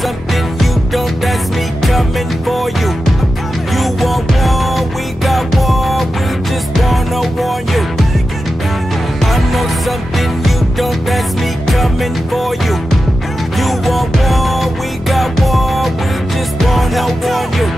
something you don't, that's me coming for you. You want war, we got war, we just wanna warn you. I know something you don't, that's me coming for you. You want war, we got war, we just wanna warn you.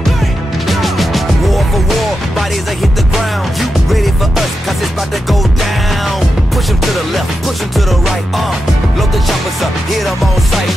War for war, bodies that hit the ground. You ready for us, cause it's about to go down. Push 'em to the left, push 'em to the right, uh. Load the choppers up, hit 'em on sight,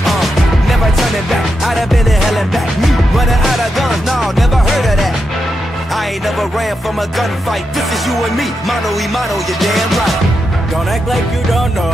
never ran from a gunfight. This is you and me, mano y mano, you damn right. Don't act like you don't know.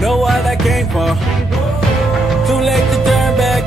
Know what I came for. Too late to turn back.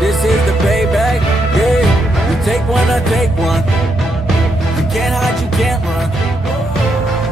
This is the payback. Yeah, you take one, I take one. You can't hide, you can't run.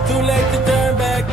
Too late to turn back.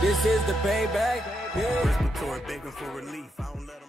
This is the payback. Yeah. Respiratory begging for relief. I don't let